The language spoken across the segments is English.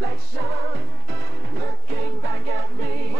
reflection looking back at me.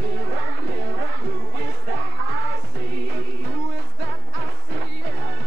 Mirror, mirror, who is that I see? Who is that I see?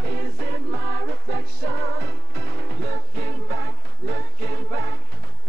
Is it my reflection looking back, looking back,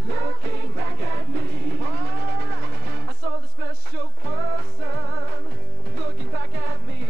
looking back at me? Oh, I saw the special person looking back at me.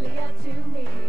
familiar to me.